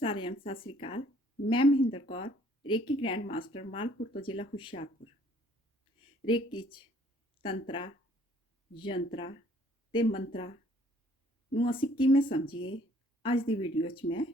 ਸਾਰਿਆਂ ਨੂੰ ਸਤਿ ਸ੍ਰੀ ਅਕਾਲ। ਮੈਂ Mahinder Kaur, reiki grand master Malpur ਤੋਂ ਜ਼ਿਲ੍ਹਾ ਹੁਸ਼ਿਆਰਪੁਰ। ਰੇਕੀ 'ਚ ਤੰਤਰਾ, ਯੰਤਰਾ ਤੇ ਮੰਤਰਾ ਨੂੰ ਅਸੀਂ ਕਿਵੇਂ ਸਮਝੀਏ? ਅੱਜ ਦੀ ਵੀਡੀਓ 'ਚ ਮੈਂ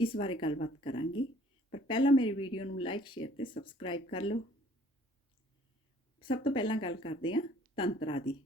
ਇਸ ਬਾਰੇ ਗੱਲਬਾਤ ਕਰਾਂਗੀ। ਪਰ ਪਹਿਲਾਂ ਮੇਰੀ ਵੀਡੀਓ ਨੂੰ ਲਾਈਕ, ਸ਼ੇਅਰ ਤੇ ਸਬਸਕ੍ਰਾਈਬ ਕਰ ਲਓ। ਸਭ ਤੋਂ ਪਹਿਲਾਂ ਗੱਲ ਕਰਦੇ ਹਾਂ ਤੰਤਰਾ ਦੀ।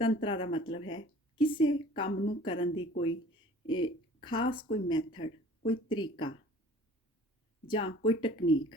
ਤੰਤਰਾ ਦਾ ਮਤਲਬ ਹੈ ਕਿਸੇ ਕੰਮ ਨੂੰ ਕਰਨ ਦੀ ਕੋਈ ਖਾਸ ਕੋਈ ਮੈਥਡ ਕੋਈ ਤਰੀਕਾ ਜਾਂ ਕੋਈ ਟੈਕਨੀਕ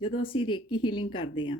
ਜਦੋਂ ਅਸੀਂ ਰੇਕੀ ਹੀਲਿੰਗ ਕਰਦੇ ਹਾਂ,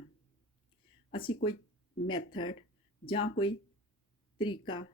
ਅਸੀਂ ਕੋਈ ਮੈਥਡ ਜਾਂ ਕੋਈ ਤਰੀਕਾ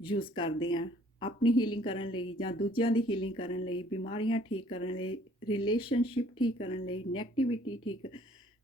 ਯੂਜ਼ ਕਰਦੇ ਹਾਂ ਆਪਣੀ ਹੀਲਿੰਗ ਕਰਨ ਲਈ ਜਾਂ ਦੂਜਿਆਂ ਦੀ ਹੀਲਿੰਗ ਕਰਨ ਲਈ, ਬਿਮਾਰੀਆਂ ਠੀਕ ਕਰਨ ਲਈ ਰਿਲੇਸ਼ਨਸ਼ਿਪ ਠੀਕ ਕਰਨ ਲਈ ਨੈਗੇਟਿਵਿਟੀ ਠੀਕ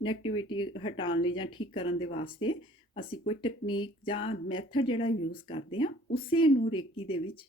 ਨੈਗੇਟਿਵਿਟੀ ਹਟਾਉਣ ਲਈ ਜਾਂ ਠੀਕ ਕਰਨ ਦੇ ਵਾਸਤੇ ਅਸੀਂ ਕੋਈ ਟੈਕਨੀਕ ਜਾਂ ਮੈਥਡ ਜਿਹੜਾ ਯੂਜ਼ ਕਰਦੇ ਹਾਂ, ਉਸੇ ਨੂੰ ਰੇਕੀ ਦੇ ਵਿੱਚ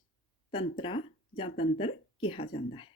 ਤੰਤਰਾ ਜਾਂ ਤੰਤਰ ਕਿਹਾ ਜਾਂਦਾ ਹੈ।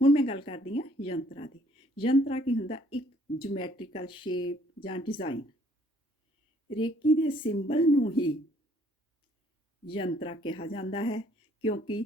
ਹੁਣ ਮੈਂ ਗੱਲ ਕਰਦੀ ਹਾਂ ਯੰਤਰਾ ਦੀ। ਯੰਤਰਾ ਕੀ ਹੁੰਦਾ? ਇੱਕ ਜਿਓਮੈਟ੍ਰੀਕਲ ਸ਼ੇਪ ਜਾਂ ਡਿਜ਼ਾਈਨ ਰੇਕੀ ਦੇ ਸਿੰਬਲ ਨੂੰ ਹੀ ਯੰਤਰਾ ਕਿਹਾ ਜਾਂਦਾ ਹੈ, ਕਿਉਂਕਿ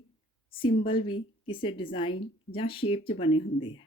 ਸਿੰਬਲ ਵੀ ਕਿਸੇ ਡਿਜ਼ਾਈਨ ਜਾਂ ਸ਼ੇਪ 'ਚ ਬਣੇ ਹੁੰਦੇ ਹੈ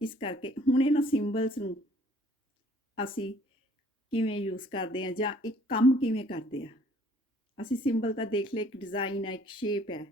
ਇਸ ਕਰਕੇ ਹੁਣ ਇਹਨਾਂ ਸਿੰਬਲਸ ਨੂੰ ਅਸੀਂ ਕਿਵੇਂ ਯੂਜ਼ ਕਰਦੇ ਹਾਂ ਜਾਂ ਇੱਕ ਕੰਮ ਕਿਵੇਂ ਕਰਦੇ ਆ? ਅਸੀਂ ਸਿੰਬਲ ਤਾਂ ਦੇਖ ਲਿਆ, ਇੱਕ ਡਿਜ਼ਾਈਨ ਹੈ ਇੱਕ ਸ਼ੇਪ ਹੈ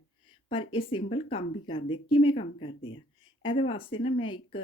ਪਰ ਇਹ ਸਿੰਬਲ ਕੰਮ ਵੀ ਕਰਦੇ ਕਿਵੇਂ ਕੰਮ ਕਰਦੇ ਆ? ਇਹਦੇ ਵਾਸਤੇ ਨਾ ਮੈਂ ਇੱਕ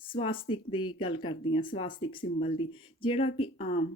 ਸਵਾਸਤਿਕ ਦੀ ਗੱਲ ਕਰਦੀ ਹਾਂ, ਸਵਾਸਤਿਕ ਸਿੰਬਲ ਦੀ, ਜਿਹੜਾ ਕਿ ਆਮ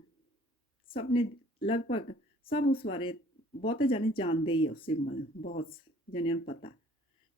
ਸਭ ਨੇ ਲਗਭਗ ਸਭ ਉਸ ਬਾਰੇ ਬਹੁਤੇ ਜਾਣੇ ਜਾਣਦੇ ਹੀ ਆ ਉਸ ਸਿੰਬਲ ਨੂੰ, ਬਹੁਤ ਜਣਿਆਂ ਨੂੰ ਪਤਾ,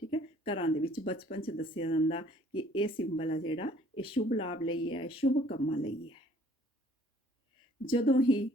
ਠੀਕ ਹੈ? ਘਰਾਂ ਦੇ ਵਿੱਚ ਬਚਪਨ 'ਚ ਦੱਸਿਆ ਜਾਂਦਾ ਕਿ ਇਹ ਸਿੰਬਲ ਆ ਜਿਹੜਾ ਇਹ ਸ਼ੁਭ ਲਾਭ ਲਈ ਹੈ ਸ਼ੁਭ ਕੰਮਾਂ ਲਈ ਹੈ। ਜਦੋਂ ਹੀ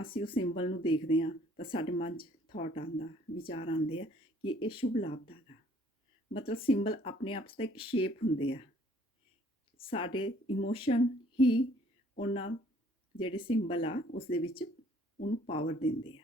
ਅਸੀਂ ਉਹ ਸਿੰਬਲ ਨੂੰ ਦੇਖਦੇ ਹਾਂ ਤਾਂ ਸਾਡੇ ਮਨ 'ਚ ਥਾਟ ਆਉਂਦਾ, ਵਿਚਾਰ ਆਉਂਦੇ ਆ ਕਿ ਇਹ ਸ਼ੁਭ ਲਾਭ ਦਾ ਗਾ ਮਤਲਬ ਸਿੰਬਲ ਆਪਣੇ ਆਪ 'ਚ ਤਾਂ ਇੱਕ ਸ਼ੇਪ ਹੁੰਦੇ ਆ। ਸਾਡੇ ਇਮੋਸ਼ਨ ਹੀ ਉਹਨਾਂ ਜਿਹੜੇ ਸਿੰਬਲ ਆ, ਉਸ ਦੇ ਵਿੱਚ ਉਹਨੂੰ ਪਾਵਰ ਦਿੰਦੇ ਆ।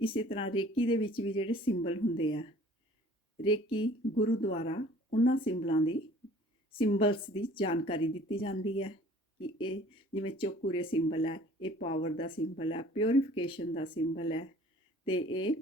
ਇਸੇ ਤਰ੍ਹਾਂ ਰੇਕੀ ਦੇ ਵਿੱਚ ਵੀ ਜਿਹੜੇ ਸਿੰਬਲ ਹੁੰਦੇ ਆ, ਰੇਕੀ ਗੁਰੂ ਦੁਆਰਾ ਉਹਨਾਂ ਸਿੰਬਲਾਂ ਦੀ ਸਿੰਬਲਸ ਦੀ ਜਾਣਕਾਰੀ ਦਿੱਤੀ ਜਾਂਦੀ ਹੈ। ਕਿ ਇਹ ਜਿਵੇਂ ਚੋਕੂਰੇ ਸਿੰਬਲ ਹੈ, ਇਹ ਪਾਵਰ ਦਾ ਸਿੰਬਲ ਹੈ ਪਿਉਰੀਫਿਕੇਸ਼ਨ ਦਾ ਸਿੰਬਲ ਹੈ ਤੇ ਇਹ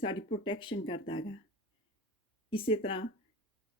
ਸਾਡੀ ਪ੍ਰੋਟੈਕਸ਼ਨ ਕਰਦਾ ਹੈਗਾ। ਇਸੇ ਤਰ੍ਹਾਂ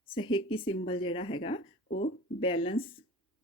ਸਹੇਕੀ ਸਿੰਬਲ ਜਿਹੜਾ ਹੈਗਾ, ਉਹ ਬੈਲੈਂਸ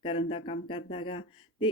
ਕਰਨ ਦਾ ਕੰਮ ਕਰਦਾ ਹੈਗਾ ਤੇ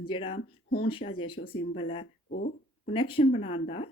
ਜਿਹੜਾ ਹੋਣ ਜੈਸ਼ੋ ਸਿੰਬਲ ਹੈ, ਉਹ ਕਨੈਕਸ਼ਨ ਬਣਾਉਣ ਦਾ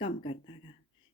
ਕੰਮ ਕਰਦਾ ਹੈਗਾ।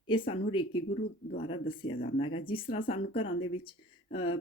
ਇਹ ਸਾਨੂੰ ਰੇਕੀ ਗੁਰੂ ਦੁਆਰਾ ਦੱਸਿਆ ਜਾਂਦਾ ਹੈਗਾ। ਜਿਸ ਤਰ੍ਹਾਂ ਸਾਨੂੰ ਘਰਾਂ ਦੇ ਵਿੱਚ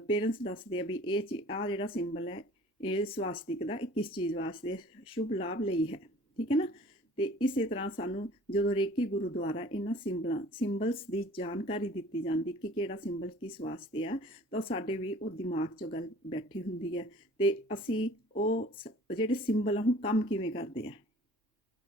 ਪੇਰੈਂਟਸ ਦੱਸਦੇ ਆ ਵੀ ਇਹ ਚੀ ਆ ਜਿਹੜਾ ਸਿੰਬਲ ਹੈ ਇਹ ਸਵਾਸਤਿਕ ਦਾ ਕਿਸ ਚੀਜ਼ ਵਾਸਤੇ ਸ਼ੁਭ ਲਾਭ ਲਈ ਹੈ। ਠੀਕ ਹੈ ਨਾ? ਤੇ ਇਸੇ ਤਰ੍ਹਾਂ ਸਾਨੂੰ ਜਦੋਂ ਰੇਕੀ ਗੁਰੂ ਦੁਆਰਾ ਇਹਨਾਂ ਸਿੰਬਲਾਂ, ਸਿੰਬਲਸ ਦੀ ਜਾਣਕਾਰੀ ਦਿੱਤੀ ਜਾਂਦੀ ਕਿ ਕਿਹੜਾ ਸਿੰਬਲ ਕਿਸ ਵਾਸਤੇ ਆ, ਤਾਂ ਸਾਡੇ ਵੀ ਉਹ ਦਿਮਾਗ 'ਚੋਂ ਗੱਲ ਬੈਠੀ ਹੁੰਦੀ ਹੈ। ਤੇ ਅਸੀਂ ਉਹ ਸ- ਜਿਹੜੇ ਸਿੰਬਲ ਆ ਉਹ ਕੰਮ ਕਿਵੇਂ ਕਰਦੇ ਆ?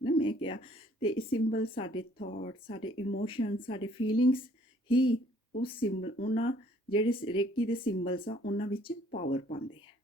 ਨਾ ਮੈਂ ਕਿਹਾ, ਤੇ ਇਹ ਸਿੰਬਲ ਸਾਡੇ ਥਾਟ ਸਾਡੇ ਇਮੋਸ਼ਨ ਸਾਡੇ ਫੀਲਿੰਗਸ ਹੀ ਉਸ ਸਿੰਬਲ, ਉਹਨਾਂ ਜਿਹੜੇ ਰੇਕੀ ਦੇ ਸਿੰਬਲਸ ਆ, ਉਹਨਾਂ ਵਿੱਚ ਪਾਵਰ ਪਾਉਂਦੇ ਆ।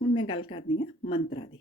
ਹੁਣ ਮੈਂ ਗੱਲ ਕਰਦੀ ਹਾਂ ਮੰਤਰਾ ਦੀ।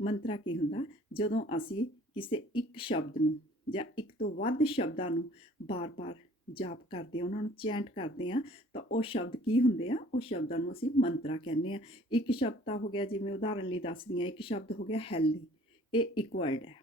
ਮੰਤਰਾ ਕੀ ਹੁੰਦਾ? ਜਦੋਂ ਅਸੀਂ ਕਿਸੇ ਇੱਕ ਸ਼ਬਦ ਨੂੰ ਜਾਂ ਇੱਕ ਤੋਂ ਵੱਧ ਸ਼ਬਦਾਂ ਨੂੰ ਬਾਰ-ਬਾਰ ਜਾਪ ਕਰਦੇ ਆ ਉਹਨਾਂ ਨੂੰ ਚੈਂਟ ਕਰਦੇ ਆ ਤਾਂ ਉਹ ਸ਼ਬਦ ਕੀ ਹੁੰਦੇ ਆ? ਉਹ ਸ਼ਬਦਾਂ ਨੂੰ ਅਸੀਂ ਮੰਤਰਾ ਕਹਿੰਦੇ ਆ ਇੱਕ ਸ਼ਬਦ ਤਾਂ ਹੋ ਗਿਆ, ਜਿਵੇਂ ਉਦਾਹਰਣ ਲਈ ਦੱਸਦੀ ਆ ਇੱਕ ਸ਼ਬਦ ਹੋ ਗਿਆ ਹੈਲਦੀ ਇਹ ਇੱਕ ਵਰਡ ਹੈ।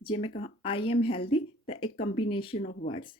ਜੇ ਮੈਂ ਕਹਾਂ ਆਈ ਐਮ ਹੈਲਦੀ ਤਾਂ ਇਹ ਕੰਬੀਨੇਸ਼ਨ ਆਫ ਵਰਡਸ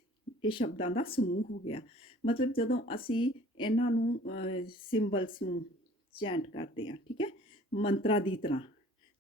ਇਹ ਸ਼ਬਦਾਂ ਦਾ ਸਮੂਹ ਹੋ ਗਿਆ। ਮਤਲਬ ਜਦੋਂ ਅਸੀਂ ਇਹਨਾਂ ਨੂੰ ਸਿੰਬਲਸ ਨੂੰ ਚੈਂਟ ਕਰਦੇ ਆ ਠੀਕ ਹੈ? ਮੰਤਰਾ ਦੀ ਤਰ੍ਹਾਂ।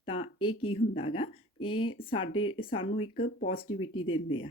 ਤਾਂ ਇਹ ਕੀ ਹੁੰਦਾਗਾ? ਇਹ ਸਾਡੇ, ਸਾਨੂੰ ਇੱਕ ਪੋਜ਼ਿਟਿਵਿਟੀ ਦਿੰਦੇ ਆ।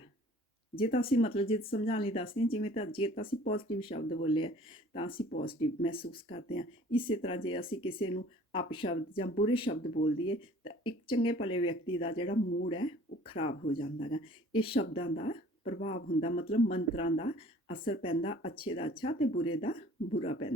ਜੇ ਤਾਂ ਅਸੀਂ ਮਤਲਬ ਜੇ ਸਮਝਾਉਣ ਲਈ ਦੱਸਦੇ ਹਾਂ, ਜਿਵੇਂ ਤਾਂ ਜੇ ਤਾਂ ਅਸੀਂ ਪੋਜ਼ਿਟਿਵ ਸ਼ਬਦ ਬੋਲੇ ਆ, ਤਾਂ ਅਸੀਂ ਪੋਜ਼ਿਟਿਵ ਮਹਿਸੂਸ ਕਰਦੇ ਹਾਂ। ਇਸੇ ਤਰ੍ਹਾਂ ਜੇ ਅਸੀਂ ਕਿਸੇ ਨੂੰ ਅਪਸ਼ਬਦ ਜਾਂ ਬੁਰੇ ਸ਼ਬਦ ਬੋਲ ਦਈਏ, ਤਾਂ ਇੱਕ ਚੰਗੇ ਭਲੇ ਵਿਅਕਤੀ ਦਾ ਜਿਹੜਾ ਮੂਡ ਹੈ, ਉਹ ਖਰਾਬ ਹੋ ਜਾਂਦਾ ਹੈ ਇਹ ਸ਼ਬਦਾਂ ਦਾ ਪ੍ਰਭਾਵ ਹੁੰਦਾ, ਮਤਲਬ ਮੰਤਰਾਂ ਦਾ ਅਸਰ ਪੈਂਦਾ, ਅੱਛੇ ਦਾ ਅੱਛਾ ਤੇ ਬੁਰੇ ਦਾ ਬੁਰਾ ਪੈਂਦਾ।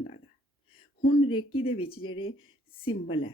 ਰੇਕੀ ਦੇ ਵਿੱਚ ਜਿਹੜੇ ਸਿੰਬਲ ਹੈ,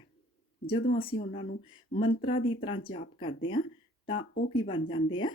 ਜਦੋਂ ਅਸੀਂ ਉਹਨਾਂ ਨੂੰ ਮੰਤਰਾ ਦੀ ਤਰ੍ਹਾਂ ਜਾਪ ਕਰਦੇ ਆ ਤਾਂ ਉਹ ਕੀ ਬਣ ਜਾਂਦੇ ਆ?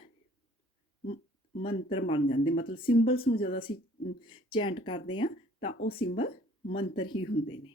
ਮੰਤਰ ਬਣ ਜਾਂਦੇ, ਮਤਲਬ ਸਿੰਬਲਸ ਨੂੰ ਜਦੋਂ ਅਸੀਂ ਚੈਂਟ ਕਰਦੇ ਆ ਤਾਂ ਉਹ ਸਿੰਬਲ ਮੰਤਰ ਹੀ ਹੁੰਦੇ ਨੇ।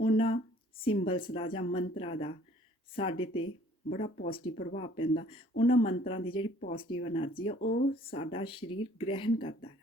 ਉਹਨਾਂ ਸਿੰਬਲਸ ਦਾ ਜਾਂ ਮੰਤਰਾ ਦਾ ਸਾਡੇ ਤੇ ਬੜਾ ਪੋਜ਼ਿਟਿਵ ਪ੍ਰਭਾਵ ਪੈਂਦਾ। ਉਹਨਾਂ ਮੰਤਰਾਂ ਦੀ ਜਿਹੜੀ ਪੋਜ਼ਿਟਿਵ એનર્ਜੀ ਆ, ਉਹ ਸਾਡਾ ਸਰੀਰ ਗ੍ਰਹਿਣ ਕਰਦਾ ਹੈ।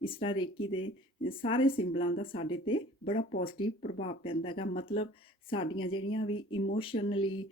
ਇਸ ਤਰ੍ਹਾਂ ਰੇਕੀ ਦੇ ਸਾਰੇ ਸਿੰਬਲਾਂ ਦਾ ਸਾਡੇ ਤੇ ਬੜਾ ਪੋਜ਼ਿਟਿਵ ਪ੍ਰਭਾਵ ਪੈਂਦਾ ਹੈਗਾ। ਮਤਲਬ ਸਾਡੀਆਂ ਜਿਹੜੀਆਂ ਵੀ ਇਮੋਸ਼ਨਲੀ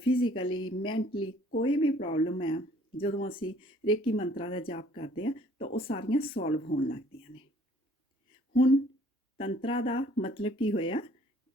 ਫਿਜ਼ੀਕਲੀ ਮੈਂਟਲੀ ਕੋਈ ਵੀ ਪ੍ਰੋਬਲਮ ਹੈ, ਜਦੋਂ ਅਸੀਂ ਰੇਕੀ ਮੰਤਰਾਂ ਦਾ ਜਾਪ ਕਰਦੇ ਹਾਂ, ਤਾਂ ਉਹ ਸਾਰੀਆਂ ਸੋਲਵ ਹੋਣ ਲੱਗਦੀਆਂ ਨੇ। ਹੁਣ ਤੰਤਰਾ ਦਾ ਮਤਲਬ ਕੀ ਹੋਇਆ?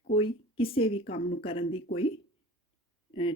ਕੋਈ ਕਿਸੇ ਵੀ ਕੰਮ ਨੂੰ ਕਰਨ ਦੀ ਕੋਈ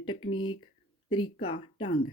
ਟੈਕਨੀਕ ਤਰੀਕਾ, ਢੰਗ।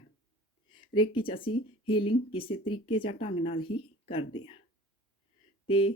ਰੇਕੀ ਚ ਅਸੀਂ ਹੀਲਿੰਗ ਕਿਸੇ ਤਰੀਕੇ ਜਾਂ ਢੰਗ ਨਾਲ ਹੀ ਕਰਦੇ ਹਾਂ। ਤੇ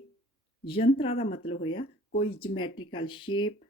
ਯੰਤਰਾ ਦਾ ਮਤਲਬ ਹੋਇਆ, ਕੋਈ ਜਿਓਮੈਟ੍ਰੀਕਲ ਸ਼ੇਪ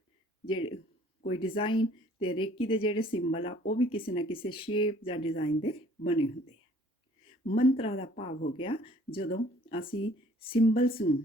ਜਿਹੜੇ, ਕੋਈ ਡਿਜ਼ਾਈਨ ਤੇ ਰੇਕੀ ਦੇ ਜਿਹੜੇ ਸਿੰਬਲ ਆ, ਉਹ ਵੀ ਕਿਸੇ ਨਾ ਕਿਸੇ ਸ਼ੇਪ ਜਾਂ ਡਿਜ਼ਾਈਨ ਦੇ ਬਣੇ ਹੁੰਦੇ ਆ। ਮੰਤਰਾ ਦਾ ਭਾਵ ਹੋ ਗਿਆ, ਜਦੋਂ ਅਸੀਂ ਸਿੰਬਲਸ ਨੂੰ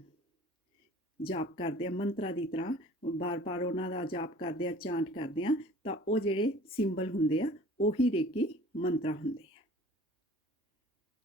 ਜਾਪ ਕਰਦੇ ਆ, ਮੰਤਰਾ ਦੀ ਤਰ੍ਹਾਂ ਬਾਰ-ਬਾਰ ਉਹਨਾਂ ਦਾ ਜਾਪ ਕਰਦੇ ਆ, ਚਾਂਟ ਕਰਦੇ ਆ, ਤਾਂ ਉਹ ਜਿਹੜੇ ਸਿੰਬਲ ਹੁੰਦੇ ਆ, ਉਹੀ ਰੇਕੀ ਮੰਤਰਾ ਹੁੰਦੇ ਆ।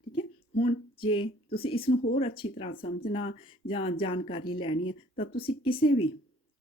ਠੀਕ ਹੈ? ਹੁਣ ਜੇ ਤੁਸੀਂ ਇਸ ਨੂੰ ਹੋਰ ਅੱਛੀ ਤਰ੍ਹਾਂ ਸਮਝਣਾ ਜਾਂ ਜਾਣਕਾਰੀ ਲੈਣੀ ਹੈ, ਤਾਂ ਤੁਸੀਂ ਕਿਸੇ ਵੀ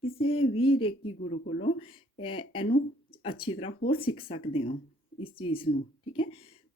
ਕਿਸੇ ਵੀ ਰੇਕੀ ਗੁਰੂ ਕੋਲੋਂ ਇਹਨੂੰ ਅੱਛੀ ਤਰ੍ਹਾਂ ਹੋਰ ਸਿੱਖ ਸਕਦੇ ਹੋ ਇਸ ਚੀਜ਼ ਨੂੰ, ਠੀਕ ਹੈ?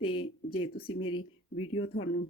ਤੇ ਜੇ ਤੁਸੀਂ ਮੇਰੀ ਵੀਡੀਓ ਤੁਹਾਨੂੰ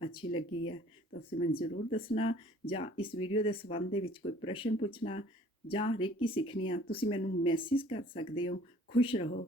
ਅੱਛੀ ਲੱਗੀ ਹੈ, ਤਾਂ ਤੁਸੀਂ ਮੈਨੂੰ ਜ਼ਰੂਰ ਦੱਸਣਾ ਜਾਂ ਇਸ ਵੀਡੀਓ ਦੇ ਸੰਬੰਧ ਦੇ ਵਿੱਚ ਕੋਈ ਪ੍ਰਸ਼ਨ ਪੁੱਛਣਾ ਜਾਂ ਰੇਕੀ ਸਿੱਖਣੀ ਆ ਤੁਸੀਂ ਮੈਨੂੰ ਮੈਸੇਜ ਕਰ ਸਕਦੇ ਹੋ। ਖੁਸ਼ ਰਹੋ,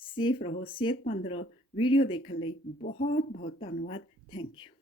ਸੇਫ ਰਹੋ, ਸਿਹਤਮੰਦ ਰਹੋ। ਵੀਡੀਓ ਦੇਖਣ ਲਈ ਬਹੁਤ ਬਹੁਤ ਧੰਨਵਾਦ। Thank you.